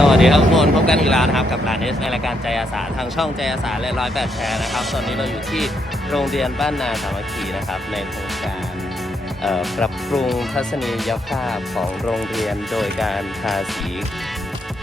สวัสดีครับทุกคนพบกันอีกแล้วนะครับกับร้านเอสในรายการใจอาสาทางช่องใจอาสาและร้อยแปดแชร์นะครับตอนนี้เราอยู่ที่โรงเรียนบ้านนาสามัคคีนะครับในโครงการเอ่อปรับปรุงทัศนียภาพของโรงเรียนโดยการทาสี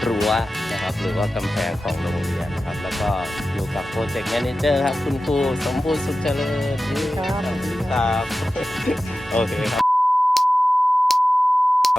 รั้วนะครับหรือว่ากำแพงของโรงเรียนนะครับแล้วก็อยู่กับโปรเจกต์แมเนเจอร์ครับคุณครูสมบูรณ์สุขเจริญครับสวัสดีครับโอเคครับ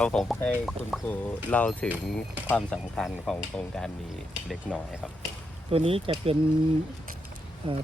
ครับผมให้คุณครูเล่าถึงความสำคัญของโครงการนี้เล็กน้อยครับ ตัวนี้จะเป็นเอ่อ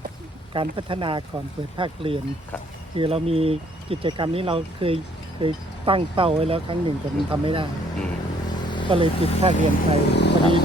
การพัฒนาก่อนเปิดภาคเรียนครับ คือเรามีกิจกรรมนี้เราเคยเคยตั้งเป้าไว้แล้วครั้งหนึ่งแต่มันทำไม่ได้ อืม ก็เลยปิดภาคเรียนไปพอดี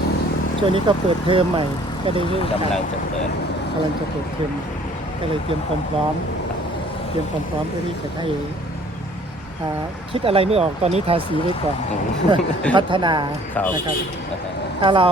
ช่วงนี้ก็เปิดเทอมใหม่ ก็ได้เรื่องกำลังจะเปิดกำลังจะเปิดเทอมก็เลยเตรียมความพร้อม เตรียมความพร้อมเพื่อที่จะให้ อ่าคิดอะไรไม่ออกตอนนี้ทาสีไว้ก่อน อืม พัฒนาครับ นะครับ ถ้าเรา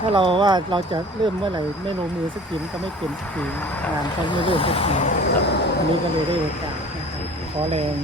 ถ้าเราว่าเราจะเริ่มเมื่อไหร่ไม่ลงมือสักทีมันก็ไม่เป็นสักทีงานก็ไม่เริ่มสักทีครับ อันนี้ก็เลยได้โอกาสนะครับขอแรง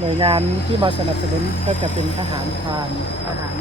หน่วยงานที่มาสนับสนุนก็จะเป็นทหารพรานทหาร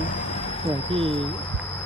หน่วยที่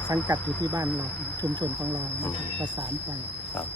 สังกัดอยู่ที่บ้านเราชุมชนของเรานะครับประสานไปครับ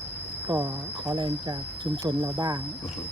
ก็ขอแรงจากชุมชนเราบ้างอืม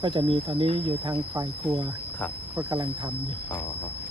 ก็จะมีตอนนี้อยู่ทางฝ่ายครัวครับก็กำลังทำอยู่อ๋อ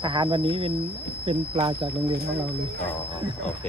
ทหารวันนี้เป็นเป็นปลาจากโรงเรียนของเราเลยอ๋อโอเค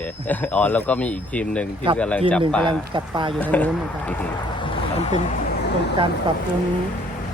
อ๋อแล้วก็มีอีกทีมหนึ่งที่ครับกำลังทีมจับหนึ่งปลากำลังจับปลาอยู่ทางนู้นนะครับอืมมันเป็นโครงการปรับปรุง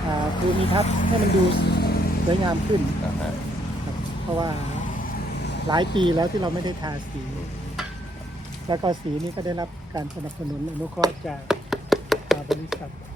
อ่าภูมิทัศน์ให้มันดูสวยงามขึ้น อ่าฮะครับเพราะว่าหลายปีแล้วที่เราไม่ได้ทาสี แล้วก็สีนี้ก็ได้รับการสนับสนุนอนุเคราะห์จากอ่าบริษัทอะไรเ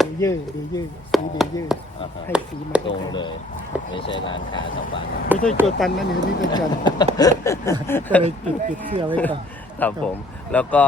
ดเยอร์เดเยอร์สีเดเยอร์อ่าฮะให้สีมาตรงเลย ไม่ใช่ร้านค้าชาวบ้านไม่ใช่โจตันนะนี่นี่เป็นจันก็เลยปิดปิดเสื้อไว้ก่อน ครับผม แล้วก็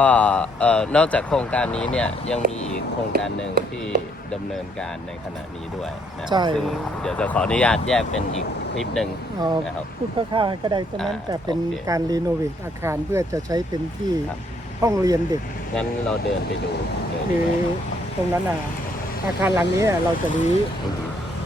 เอ่อนอกจากโครงการนี้เนี่ยยังมีอีกโครงการหนึ่งที่ดำเนินการในขณะนี้ด้วยนะใช่ซึ่งเดี๋ยวจะขออนุญาตแยกเป็นอีกคลิปหนึ่งเอ่อนะครับ พูดคร่าวๆก็ได้ตอนนั้นอ่าแต่เป็นโอเคการรีโนเวทอาคารเพื่อจะใช้เป็นที่ครับ ห้องเรียนเด็ก งั้นเราเดินไปดูเลยคืดีอกว่าตรงนั้นอะ อาคารหลังนี้เราจะรื้อ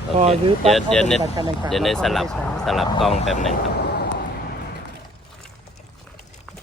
มโอพอเครื้อเดี๋ยวปั๊บเดี๋ยวเข้าเนปฏิบัติการต่างๆเดี๋ยวเนเราก็สลับไม่ได้ใช้สลับกล้องแป๊บหนึ่งครับ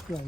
ช่วย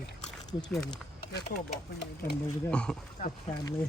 ช่วยช่วยแล้วโทรบอกเพื่อนกันดูเรื่องจัดการเลย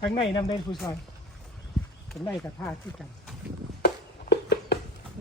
ข้างในน้ำเด่นผู้ชายข้างในกับท่าที่กัน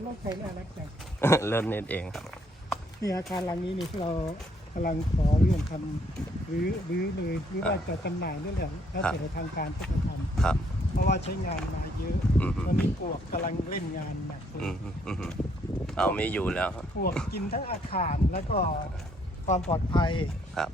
น้องใครน่ารักจังเริ่มเน็ตเองครับนี่อาคารหลังนี้นี่ที่เรากำลังขอเรื่องทำรื้อรื้อเลยหรือว่าจะจำหน่ายนี่แหละแล้วครับเสร็จในทางการก็จะท ครับำเพราะว่าใช้งานมาเยอะอือฮึตอนนี้ปลวกกำลังเล่นงานหนักเลยอืมอืมเอาไม่อยู่แล้วปลวกกินทั้งอาคารแล้วก็ความปลอดภัยครับ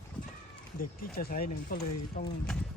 เด็กที่จะใช้หนึ่งก็เลยต้อง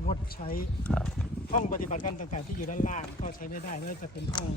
งดใช้ครับ ห้องปฏิบัติการต่างๆที่อยู่ด้านล่างก็ใช้ไม่ได้ไม่ว่าจะเป็นห้อง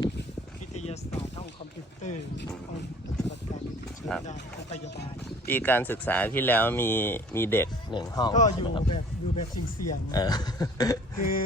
วิทยาศาสตร์ห้องคอมพิวเตอร์ห้องปฏิบัติการใช้ไม่ได้ห้องพยาบาล ปีการศึกษาที่แล้วมีมีเด็กหนึ่งห้องก็อยู่นะครับแบบอยู่แบบเสี่ยงเออ ๆคือ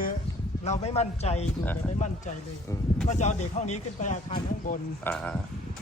เราไม่มั่นใจอยู่แบบไม่มั่นใจเลย อืม ก็จะเอาเด็กห้องนี้ขึ้นไปอาคารข้างบน อ่า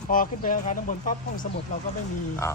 พอขึ้นไปอาคารข้างบนปั๊บห้องสมุดเราก็ไม่มีอ๋อ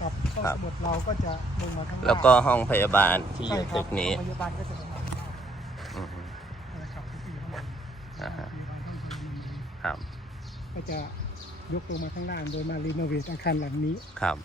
กับห้องครับ สมุดเราก็จะลงมาข้างล่างแล้วก็ห้องพยาบาลที่อใช่ยู่ครัตึบกนี้ โรงพยาบาลก็จะเป็นข้างล่างอืม นะครับที่อยู่ข้างบนอ่าฮะ โรงพยาบาลข้างบนครับ ก็จะยกลงมาข้างล่างโดยมารีโนเวทอาคารหลังนี้ ครับ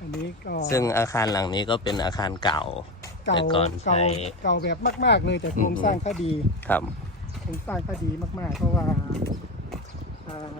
อันนี้ก็ซึ่งอาคารหลังนี้ก็เป็นอาคารเก่า เก่าแต่ก่อนใช้ เก่าเก่าแบบมาก ๆ เลยแต่โครงสร้างก็ดีครับ โครงสร้างก็ดีมาก ๆ เพราะว่าอ่า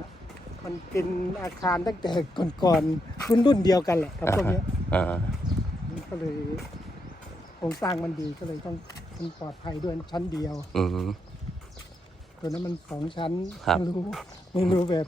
มันเป็นอาคารตั้งแต่ก่อนๆรุ่นรุ่นๆเดียวกันแหละกับพวกเนี้ยอ่า มันก็เลยโครงสร้างมันดีก็เลยต้องมันปลอดภัยด้วยชั้นเดียว อืม ตัวนั้นมันสองชั้นครับ ไม่รู้ไม่รู้แบบ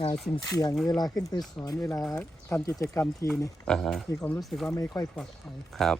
อ่าสิ่งเสี่ยงเวลาขึ้นไปสอนเวลาทำกิจกรรมทีนี่อ่าฮะมีความรู้สึกว่าไม่ค่อยปลอดภัย ครับ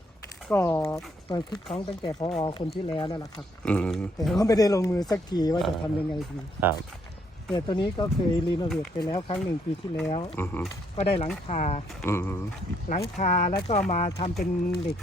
ก็ตอนคิดของตั้งแต่พอคนที่แล้วนั่นแหละครับ อืมแต่ก็ไม่ได้ลงมือสักทีว่าจะอ่าทำยังไงดีครับแต่ตัวนี้ก็เคยรีโนเวทไปแล้วครั้งหนึ่งปีที่แล้ว อืมก็ได้หลังคา อืม หลังคาแล้วก็มาทำเป็นเหล็ก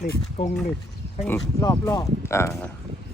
เหล็กกรงเหล็กทั้งอืม รอบรอบอ่า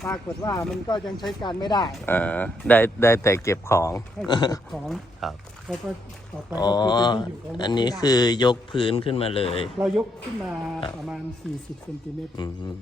ปรากฏว่ามันก็ยังใช้การไม่ได้อ่าได้ได้แต่เก็บของ ให้เก็บของครับ แล้วก็ต่อไปอ๋อ ก็คือเป็นที่อยู่ของอันนี้คือยกพื้นขึ้นมาเลย เรายกขึ้นมาครับประมาณ 40เซนติเมตรอืม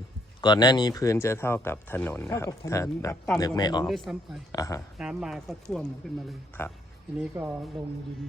ก่อนหน้านี้พื้นจะเท่ากับถนนเท่านะครับ กับถนถ้านแบบต่ำนึกกว่าไม่ถอนอกนได้ซ้ำไป อ่าฮะน้ำมาก็ท่วมขึ้นมาเลย ครับ ทีนี้ก็ลงดิน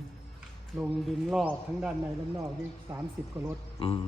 ลงดินรอบทั้งด้านในและนอกนี่สามสิบกว่ารถอืม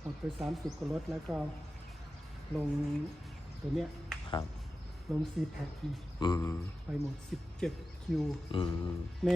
หมดไปสามสิบกว่ารถแล้วก็ลง ตัวเนี้ยครับ ลงซีแพคอืมไปหมดสิบเจ็ดคิว อืมใน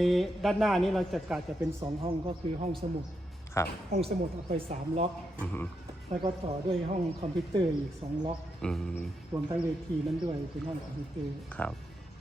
ด้านหน้านี้เราจะกะจะเป็นสองห้องก็คือห้องสมุด ครับ ห้องสมุดเอาไปสามล็อก อืมแล้วก็ต่อด้วยห้องคอมพิวเตอร์อีกสองล็อก อืมรวมทั้งเวทีนั้นด้วยเป็นห้องคอมพิวเตอร์ ครับ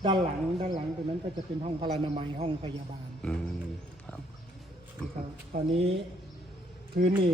ด้านหลังด้านหลังตรงนั้นก็จะเป็นห้องพลานามัยห้องพยาบาลอืมครับ นะครับตอนนี้พื้นนี่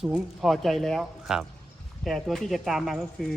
สูงพอใจแล้ว ครับ แต่ตัวที่จะตามมาก็คือ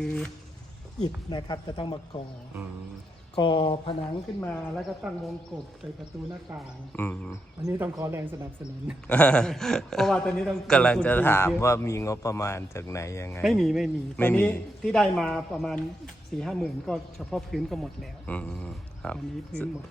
อิฐนะครับ จะต้องมาก่ออืมก่อผนังขึ้นมาแล้วก็ตั้งวงกบใส่ประตูหน้าต่างอืมอันนี้ต้องขอแรงสนับสนุน เพราะว่าตอนนี้ต้องกำลังจะถามลงทุนเยอะว่ามีงบประมาณจากไหนยังไง ไม่มีไม่มีตไม่อนมี นี้ที่ได้มาประมาณสี่ห้าหมื่นก็เฉพาะพื้นก็หมดแล้วอืมครับ ตอนนี้พื้นหมด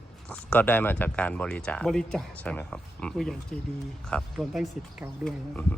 ก็ได้มาจากการบริจาคบริจาคใช่ไหมครับอืมผู้ใหญ่ใจดีครับรวมทั้งสิทธิ์เก่าด้วยนะอืม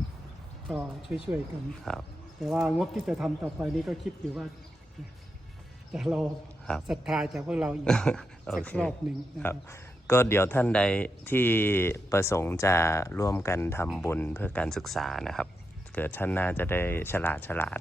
ก็ช่วยๆกัน ครับ แต่ว่างบที่จะทำต่อไปนี้ก็คิดอยู่ว่า จะรอครับศรัทธาจากพวกเราอีกโอสักเครอบหนึ่งนะคครัรับบก็เดี๋ยวท่านใดที่ประสงค์จะร่วมกันทำบุญเพื่อการศึกษานะครับ เกิดท่านน่าจะได้ฉลาดฉลาด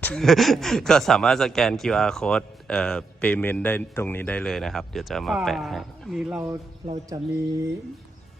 ก็สามารถสแกน QR code เอ่อ payment ได้ตรงนี้ได้เลยนะครับ เดี๋ยวจะมาแปะให้นี่เราเราจะมี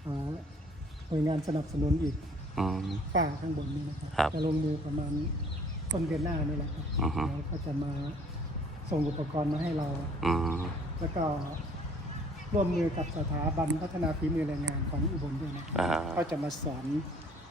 อ่าหน่วยงานสนับสนุนอีกอืมฝ้าข้างบนนี้นะครับครับ จะลงมือประมาณต้นเดือนหน้านี่แหละครับอือฮึแล้วก็จะมา ส่งอุปกรณ์มาให้เรา อืมแล้วก็ร่วมมือกับสถาบันพัฒนาฝีมือแรงงานของอุบลด้วยนะอ่าก็จะมาสอน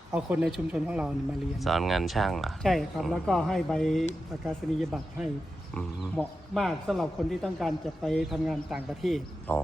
เอาคนในชุมชนของเราเนี่ยมาเรียน สอนงานช่างเหรอะใช่ครับแล้วก็ให้ใบประกาศนียบัตรให้อืมเหมาะมากสำหรับคนที่ต้องการจะไปทำงานต่างประเทศ อ๋อ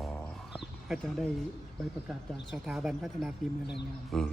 ครับก็จะได้ใบประกาศจากสถาบันพัฒนาฝีมือแรงงานอืม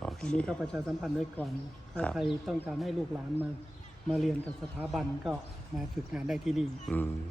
โอเคอันนี้ก็ประชาสัมพันธ์ไว้ก่อน ถ้าครับ ใครต้องการให้ลูกหลานมา มาเรียนกับสถาบันก็มาฝึกงานได้ที่นี่ อืม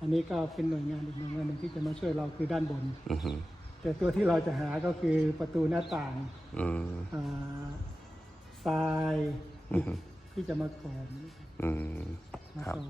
อันนี้ก็เป็นหน่วยงานอีกหน่วยงานหนึ่งที่จะมาช่วยเราคือด้านบน อืมแต่ตัวที่เราจะหาก็คือประตูหน้าต่างอืมอ่าทรายอือฮึที่จะมาก่อนอืมแล้วครับก็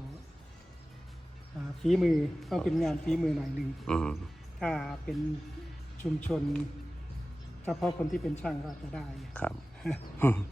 อ่าฝีมือต้องเป็นงานฝีมือหน่อยหนึ่ง อืมถ้าเป็นชุมชนเฉพาะคนที่เป็นช่างก็จะได้ครับ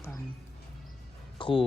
ตาม ครู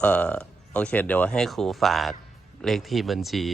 เอ่อโอเค เดี๋ยวให้ครูฝากเลขที่บัญชี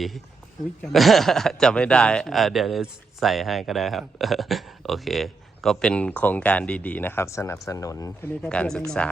อุ้ยจำจะไม่ได้อ่าเดี๋ยวใส่ให้ก็ได้ครับ โอเค ก็เป็นโครงการดีๆนะครับ สนับสนุนอันนี้ก็การเพื่อศึกษา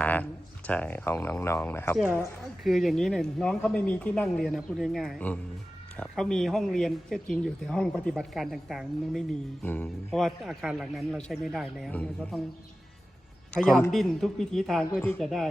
ใช่ของน้องๆนะครับเพื่อคืออย่างนี้เนี่ยน้องเขาไม่มีที่นั่งเรียนนะพูดง่ายอืมครับ ๆเขามีห้องเรียนก็จริงอยู่แต่ห้องปฏิบัติการต่างๆ มันไม่มี อืม เพราะว่าอาคารหลังนั้นเราใช้ไม่ได้แล้วอืม เราก็ต้องพยายามดิ้นทุกวิธีทางเพื่อที่จะได้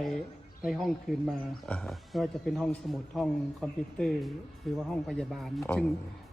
ได้ห้องคืนมาอ่าฮะไม่ว่าจะเป็นห้องสมุดห้องคอมพิวเตอร์ หรือว่าห้องพยาบาลอ๋อซึ่ง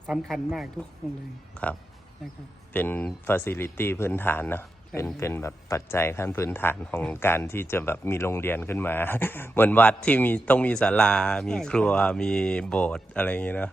สำคัญมากทุกห้องเลยครับนะครับ เป็นฟ a ซิลิตี้พื้นฐานเนอะใช่เป็นเป็นแบบปัจจัยขั้นพื้นฐานของการที่จะแบบมีโรงเรียนขึ้นมาเหมือนวัดที่มีต้องมีศาลา มีครัวมีโบสถ์อะไรอย่างเงี้ยเนอะ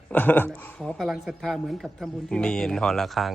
ขอพลังศรัทธาเหมือนกับทำบุญที่วัดมีนี่แหละหอระฆัง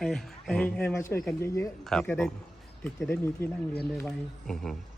ให้ให้ให้มาช่วยกันเยอะๆครับที่จะได้ผมเด็กจะได้มีที่นั่งเรียนไวอือฮึๆ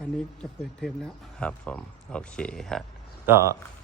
ตอนนี้จะเปิดเทอมแล้ว ครับผมโอเคฮะก็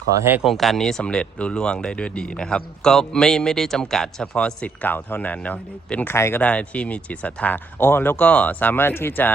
ขอให้โครงการนี้สำเร็จรุ่ล่วงได้ด้วยดีนะครับ ก็ไม่ไม่ได้จำกัดเฉพาะสิทธิ์เก่าเท่านั้นเนาะไม่ได้เป็นใครก็ได้ที่มีจิตศรัทธาอ๋อแล้วก็สามารถที่จะ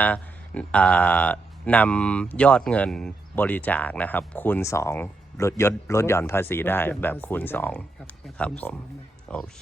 อ่านำยอดเงินบริจาคนะครับ คูณ 2 ลดยดลดหย่อนภาษีได้ลหย่อนแบบคูณภาษีได้ครับแบบครับคูณผมสองเลย2โอเค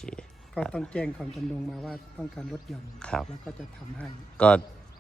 ก็ต้องแจ้งความจำนงมาว่าต้องการลดหย่อนครับ แล้วก็จะทำให้ ก็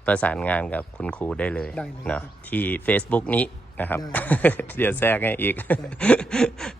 ประสานงานกับคุณครูได้เลยได้เลยเนาะครับที่ Facebook นี้นะครับได้เดี๋ยวแทรกให้อีกได้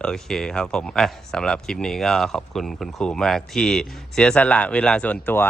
โอเคครับผมอะสำหรับคลิปนี้ก็ขอบคุณคุณครูมากที่เสียสละเวลาส่วนตัว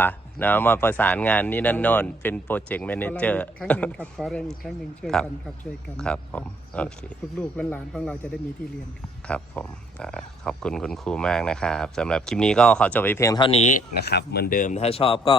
นะมาประสานงานนี่นั่นโน่นเป็นโปรเจกต์แมเนเจอร์ขอแรงอีกครั้งหนึ่งครับขอแรงอีกครั้งหนึ่งช่วยครับกันครับช่วยกันครับผมโอเคลูกๆหลานๆของเราจะได้มีที่เรียนครับผมอาขอบคุณคุณครูมากนะครับสำหรับคลิปนี้ก็ขอจบไปเพียงเท่านี้นะครับเหมือนเดิมถ้าชอบก็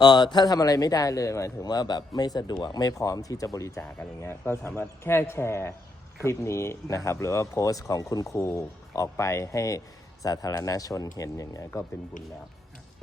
เอ่อถ้าทำอะไรไม่ได้เลยหมายถึงว่าแบบไม่สะดวกไม่พร้อมที่จะบริจาคอะไรเงี้ยก็สามารถแค่แชร์คลิปนี้นะครับ หรือว่าโพสต์ของคุณครูออกไปให้สาธารณชนเห็นอย่างเงี้ยก็เป็นบุญแล้ว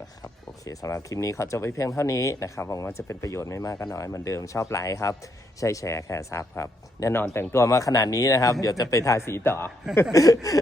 นะครับโอเคสำหรับคลิปนี้ขอจบไปเพียงเท่านี้นะครับหวังว่าจะเป็นประโยชน์ไม่มากก็น้อยเหมือนเดิมชอบไลค์ครับ ใช่แชร์แค่ซับครับแน่นอนแต่งตัวมาขนาดนี้นะครับ เดี๋ยวจะไปทาสีต่อ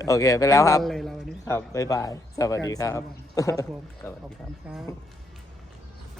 โอเคไปแล้วครับทั้งนเลยเราวันนี้ครับบ๊ายบาย สวัสดีครับ ครับผมสวัสขอบดีคคุรับณครับ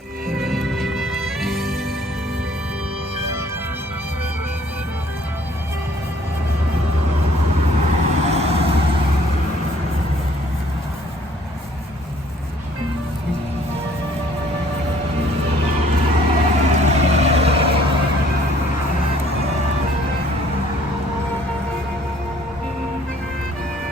Thank you.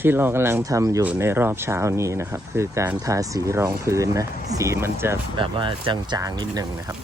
ที่เรากำลังทำอยู่ในรอบเช้านี้นะครับ คือการทาสีรองพื้นนะ สีมันจะแบบว่าจางๆนิดหนึ่งนะครับ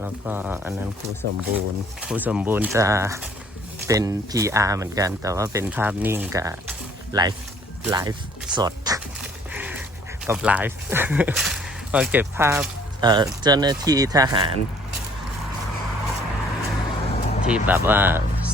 แล้วก็อันนั้นครูสมบูรณ์ครูสมบูรณ์จะเป็น PR เหมือนกัน แต่ว่าเป็นภาพนิ่งกับไลฟ์ไลฟ์สด กับไลฟ์มาเก็บภาพเจ้าหน้าที่ทหาร ที่แบบว่า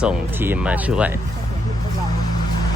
ส่งทีมมาช่วย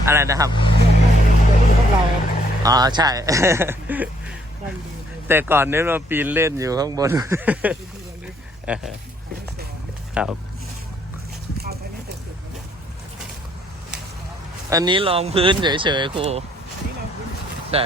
อะไรนะครับพวกเราอ๋อใช่นั่งดูในแต่ก่อนนี้เราปีนเล่นอยู่ข้างบน ครับเอาไปนี้เสร็จๆแล้วอันนี้รองพื้นเฉยๆครูนี่เราพื้นใช่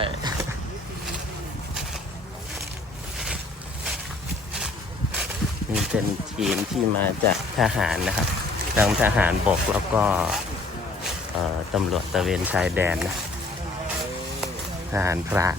นี่เป็นทีมที่มาจากทหารนะครับทั้งทหารบกแล้วก็เอ่อ ตำรวจตะเวนชายแดนนะทหารพราน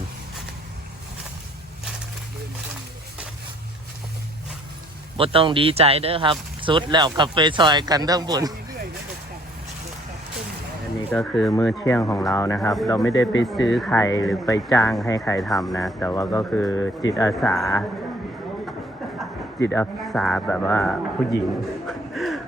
บ่ต้องดีใจเด้อครับ สุดแล้วกับไปซอยกันทั้งบุญอันนี้ก็คือมื้อเที่ยงของเรานะครับ เราไม่ได้ไปซื้อใครหรือไปจ้างให้ใครทำนะ แต่ว่าก็คือจิตอาสา จิตอาสาแบบว่าผู้หญิง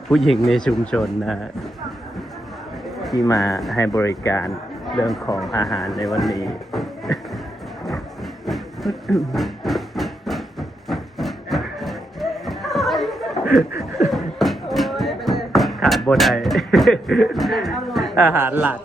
ผู้หญิงในชุมชนนะ ที่มาให้บริการเรื่องของอาหารในวันนี้ ขาดบนไออาหารหลัก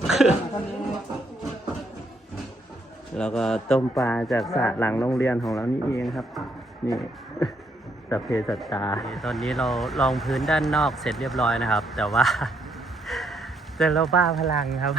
แล้วก็ต้มปลาจากสระหลังโรงเรียนของเรานี่เองครับ นี่สัพเพสัตตา ตอนนี้เราลองพื้นด้านนอกเสร็จเรียบร้อยนะครับ แต่ว่า แต่เราบ้าพลังครับ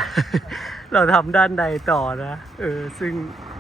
เราทำด้านใดต่อนะ เออ ซึ่ง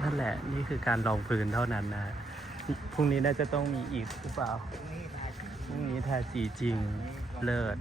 นั่นแหละนี่คือการลองพื้นเท่านั้นนะ พรุ่งนี้น่าจะต้องมีอีกหรือเปล่า พรุ่งนี้ทาสีจริง เลิศ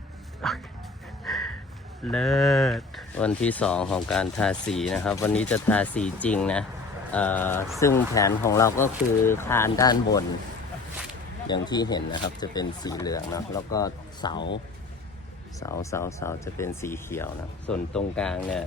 เลิศ วันที่สองของการทาสีนะครับ วันนี้จะทาสีจริงนะ เอ่อ ซึ่งแผนของเราก็คือคานด้านบน อย่างที่เห็นนะครับ จะเป็นสีเหลืองเนะแล้วก็เสา เสาเสาเสาจะเป็นสีเขียวนะ ส่วนตรงกลางเนี่ย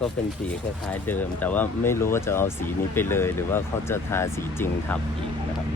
ก็เป็นสีคล้ายๆเดิม แต่ว่าไม่รู้ว่าจะเอาสีนี้ไปเลย หรือว่าเขาจะทาสีจริงทับอีกนะครับ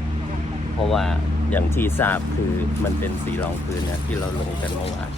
เพราะว่าอย่างที่ทราบคือมันเป็นสีรองพื้นนะที่เราลงกันเมื่อวาน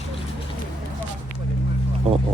โอ้โห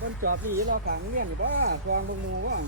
มันจอดนี่เรากลางเงี้ยนี่บ้าฟองบงมูว่าง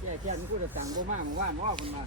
แก่แก่มันกูจะสั่งโบมากมึงว่านว่าคนมา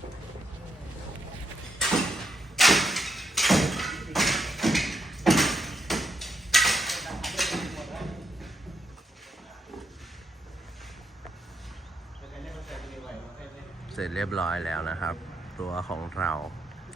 เสร็จเรียบร้อยแล้วนะครับ ตัวของเรา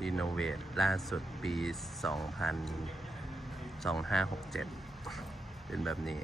รีโนเวทล่าสุดปี 2000 2567 เป็นแบบนี้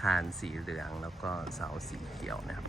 คานสีเหลืองแล้วก็เสาสีเขียวนะครับ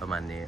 ประมาณนี้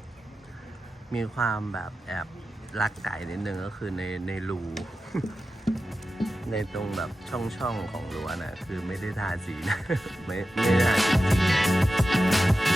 มีความแบบแอบลักไก่นิดนึงก็คือในในรูในตรงแบบช่องช่องของรั้วนะคือไม่ได้ทาสีนะ ไม่ไม่ได้ทาสี